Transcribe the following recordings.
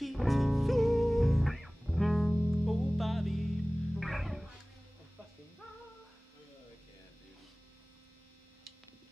PTV. Oh, Bobby.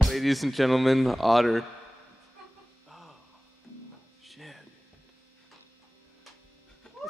Ladies and gentlemen, Otter. Oh, shit. All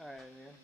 right, man.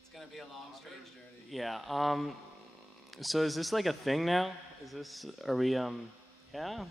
It's gonna be a long, strange journey. Yeah. Um. So is this like a thing now? Is this? Are we? Um. Yeah.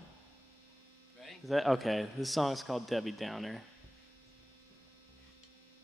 Is that okay? This song is called Debbie Downer.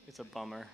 It's a bummer.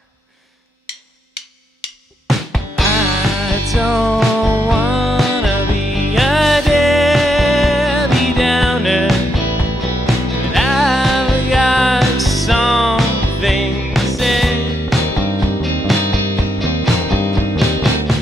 I don't wanna be a Debbie Downer, but I've got something to say.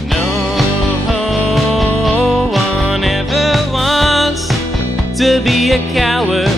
No one ever wants to be a coward,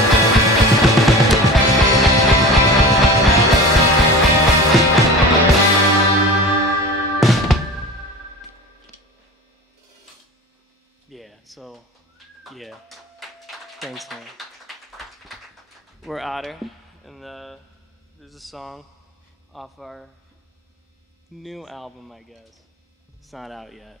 out yet.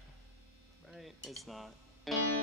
Right? It's not.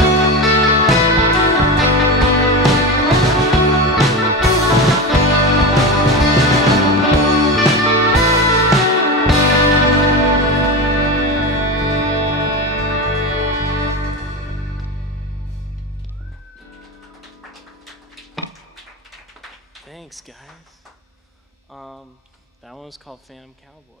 Cowboy.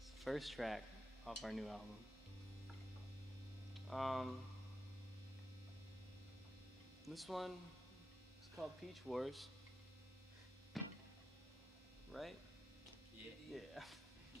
It's the first track off our new album. Um, this one is called Peach Wars. Right? Yeah. Yeah.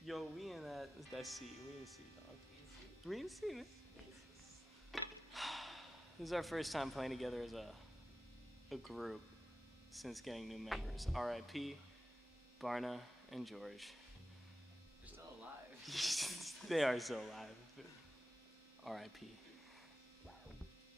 Yo, we in that, that C. We in C, dog. We in C, man. This is our first time playing together as a, a group since getting new members. RIP. Barna, and George. They're still alive. they are still alive. R.I.P.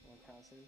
One thousand.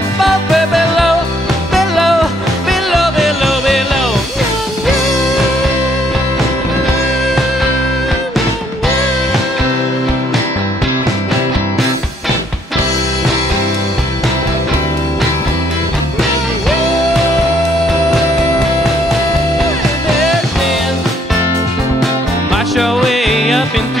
been through.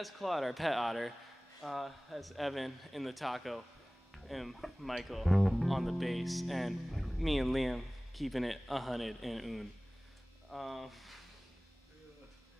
That's Claude, our pet otter. Uh, that's Evan in the taco, and Michael on the bass, and me and Liam keeping it a hundred and un. Um,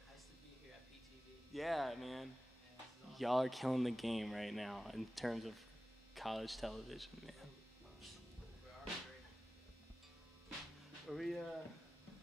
Nice to be here at PTV. yeah, man, y'all are killing the game right now in terms of college television, man. Are we? Uh,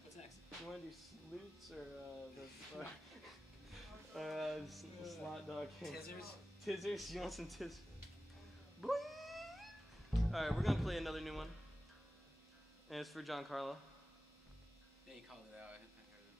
What's next? you want to do salutes or uh, the uh, s- slot dog? Tizzers? Tizzers? You want some tizzers? All right, we're gonna play another new one, and it's for John Carlo. Yeah, you called it out. I I heard it.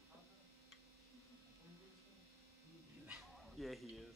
Yeah, he is.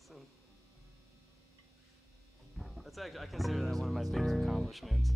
That's actually I consider that one of my bigger accomplishments,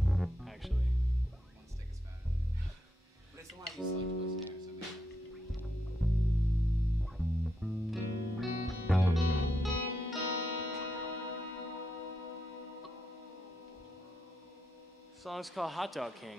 actually. One stick is fatter than the other. But it's the one you select most here, so song's called Hot Dog King.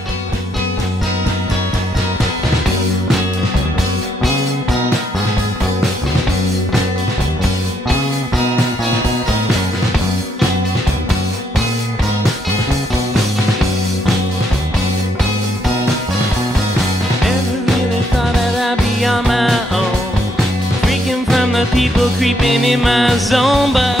Creeping in my zone, but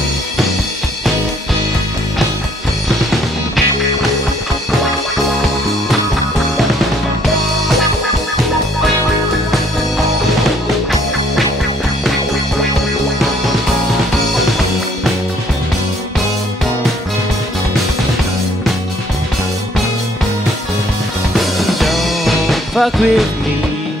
fuck with me.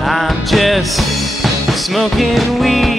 I'm just smoking weed.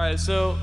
All right, so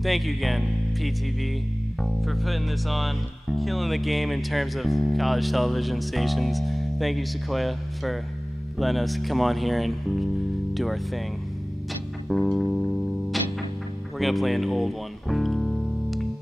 thank you again, PTV, for putting this on, killing the game in terms of college television stations. Thank you, Sequoia, for letting us come on here and do our thing. We're gonna play an old one.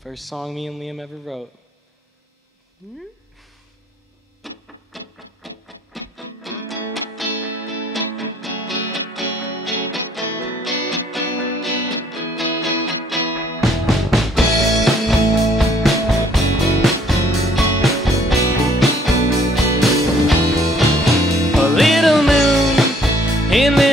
First song me and Liam ever wrote.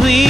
No,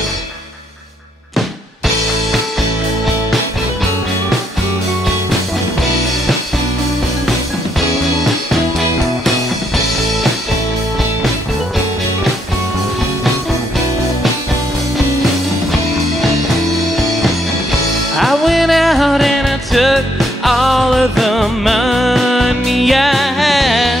I went out and I took all of the money I had.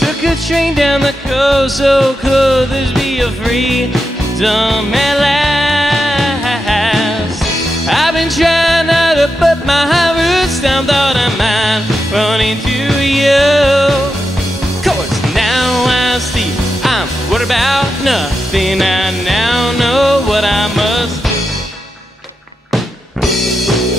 Took a train down the coast, so could this be a freedom at last? I've been trying not to put my roots down, thought I might run into you. Course now I see I'm what about nothing. I now know what I must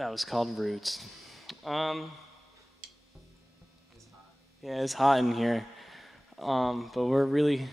That was called Roots. Um, yeah, it's hot in here. Um, but we're really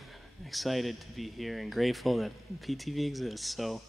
excited to be here and grateful that PTV exists. So,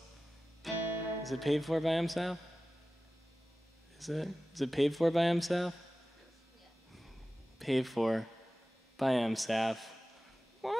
is it paid for by MSAF? Is it? Is it paid for by MSAF? Paid for by MSAF. What?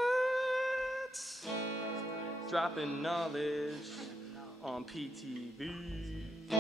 Dropping knowledge on PTV.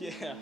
Yeah.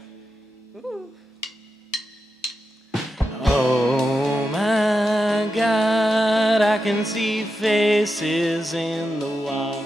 Oh my God, I can see faces in the wall.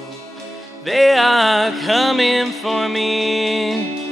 They are coming for me.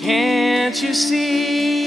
Can't you see?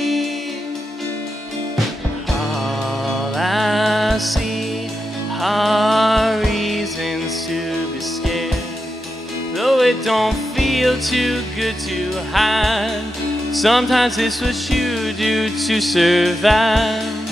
Don't feel too good to hide. Sometimes it's what you do to survive.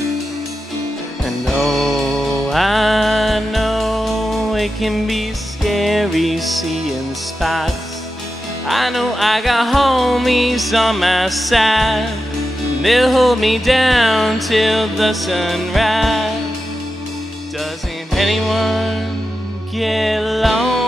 And oh, I know it can be scary seeing spots. I know I got homies on my side. They'll hold me down till the sunrise. Doesn't anyone get lonely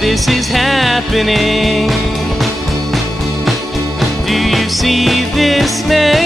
this is happening. Do you see this man?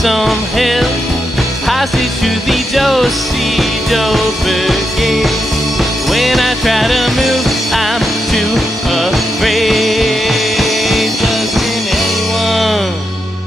Some help. Hostage to the dosey dope again. When I try to move, I'm too afraid. Doesn't anyone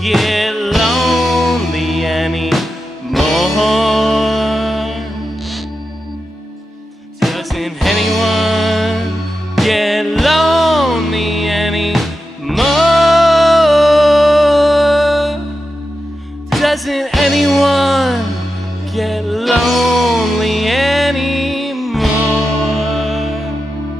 get lonely anymore?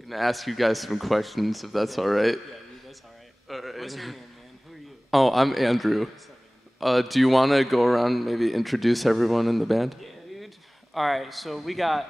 I'm gonna ask you guys some questions if that's all right. Yeah, dude, that's all right. All right. What's your name, man? Who are you? Oh, I'm Andrew. What's up, Andrew? Uh, do you want to go around maybe introduce everyone in the band? Yeah, dude. All right, so we got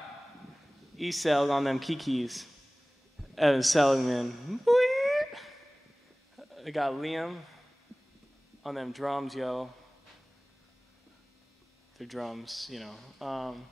E-Cell on them kikis. Evan Seligman. I got Liam on them drums, yo. They're drums, you know. Um,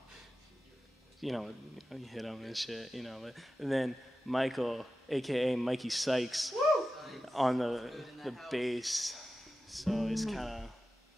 you know, you hit them and shit, you know. But, and then Michael, aka Mikey Sykes, on the the bass. So it's kind of,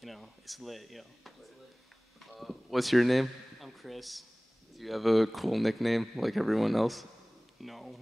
you know, it's lit, yo. Uh, what's your name? I'm Chris. Do you have a cool nickname like everyone else? No.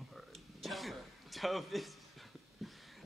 Dope.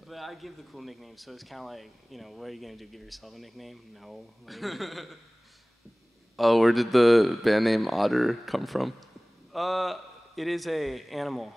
but I give the cool nickname, so it's kind of like, you know, what are you gonna do? Give yourself a nickname? No. Like, Oh, where did the band name Otter come from? uh, it is a animal.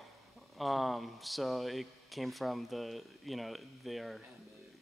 Um, so it came from the, you know, they are,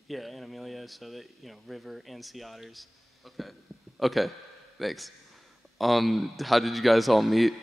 yeah, Animalia. So that you know, river and sea otters. Okay. Okay. Thanks. Um, how did you guys all meet?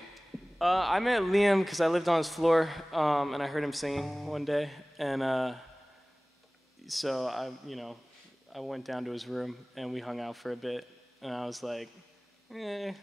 Uh, I met Liam because I lived on his floor, um, and I heard him singing one day, and uh, so I, you know, I went down to his room and we hung out for a bit, and I was like, eh,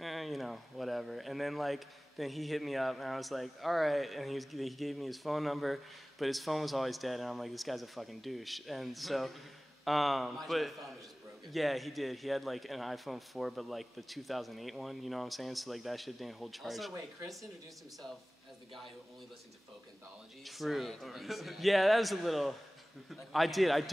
eh, you know, whatever. And then like, then he hit me up, and I was like, all right, and he was, he gave me his phone number, but his phone was always dead, and I'm like, this guy's a fucking douche, and so, um, but. phone was just broken. Yeah, he did. He had like an iPhone 4, but like the 2008 one. You know what I'm saying? So like that shit didn't hold charge. Also, wait, Chris introduced himself as the guy who only listened to folk anthologies. True. I had to, like. Yeah, that was a little. Like, I did. I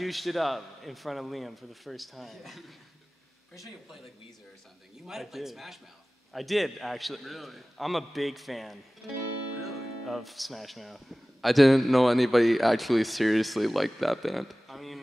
douched it up in front of Liam for the first time. Pretty sure you played like Weezer. You might I have played did. Smash Mouth. I did actually. Really? I'm a big fan Really? of Smash Mouth. I didn't know anybody actually seriously liked that band. I mean,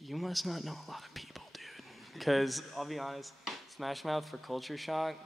you must not know a lot of people, dude. Because I'll be honest, Smash Mouth for Culture Shock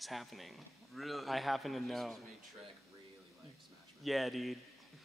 is happening. Really? I happen to know. Really like Smash Mouth. Yeah, dude.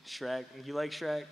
Shrek. You like Shrek?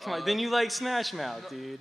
Come on, then you like Smash Mouth, dude.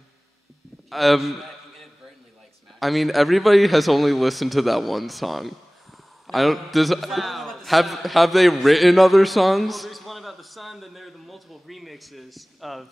Um, That you inadvertently like Smash. I mean, everybody has only listened to that one song. I don't. Does have have they written other Well, songs? there's one about the sun, then there are the multiple remixes of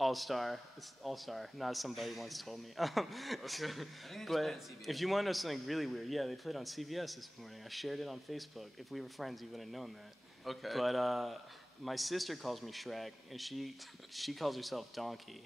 All Star. All Star, not somebody once told me. Um, I think they just but play on CBS. if you want to know something really weird, yeah, they played on CBS this morning. I shared it on Facebook. If we were friends, you would have known that. Okay. But uh, my sister calls me Shrek, and she she calls herself Donkey.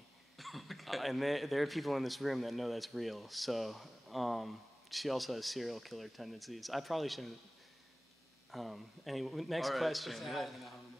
Uh, and there, there are people in this room that know that's real. So um, she also has serial killer tendencies. I probably shouldn't. Um, anyway, next All right. question. Yeah. in the home.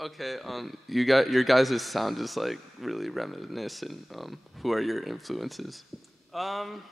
Okay. Um, you got your guys' sound is like really reminiscent. Um, who are your influences? Um.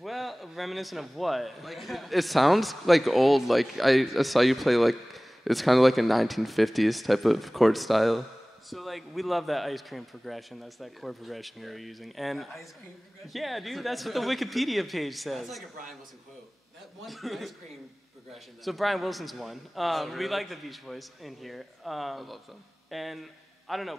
Well, reminiscent of what? Like It sounds like old. Like I, I saw you play like it's kind of like a 1950s type of chord style. So like we love that ice cream progression. That's that chord progression we were using. And Ice cream progression? yeah, dude, that's what the Wikipedia page says. That's like a Brian Wilson quote. That one ice cream progression. That So Brian Wilson's one. Um, We really? like the Beach Boys in here. Um, I love them. and I don't know.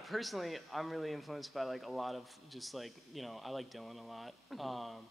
Personally, I'm really influenced by like a lot of just like you know I like Dylan a lot, um,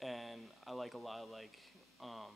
and I like a lot of like um,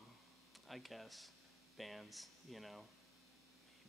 I guess bands. You know,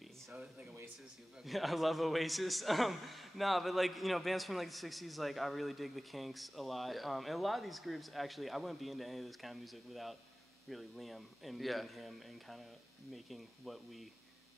maybe. So like Oasis. You Yeah, I love Oasis. Um, no, but like you know, bands from like the '60s, like I really dig the Kinks a lot. Yeah. Um, and a lot of these groups, actually, I wouldn't be into any of this kind of music without really Liam and Yeah. meeting him and kind of making what we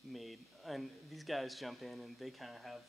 made. And these guys jump in and they kind of have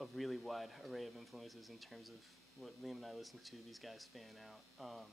a really wide array of influences in terms of what Liam and I listen to. These guys fan out um,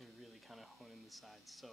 and really kind of hone in the sides. So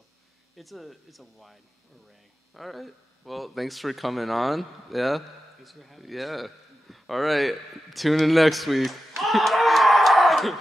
it's a it's a wide array. All right. Well, thanks for coming on. Yeah. Thanks for having. Yeah. All right. Tune in next week.